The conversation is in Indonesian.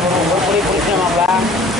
berkulit-kulitnya mah bang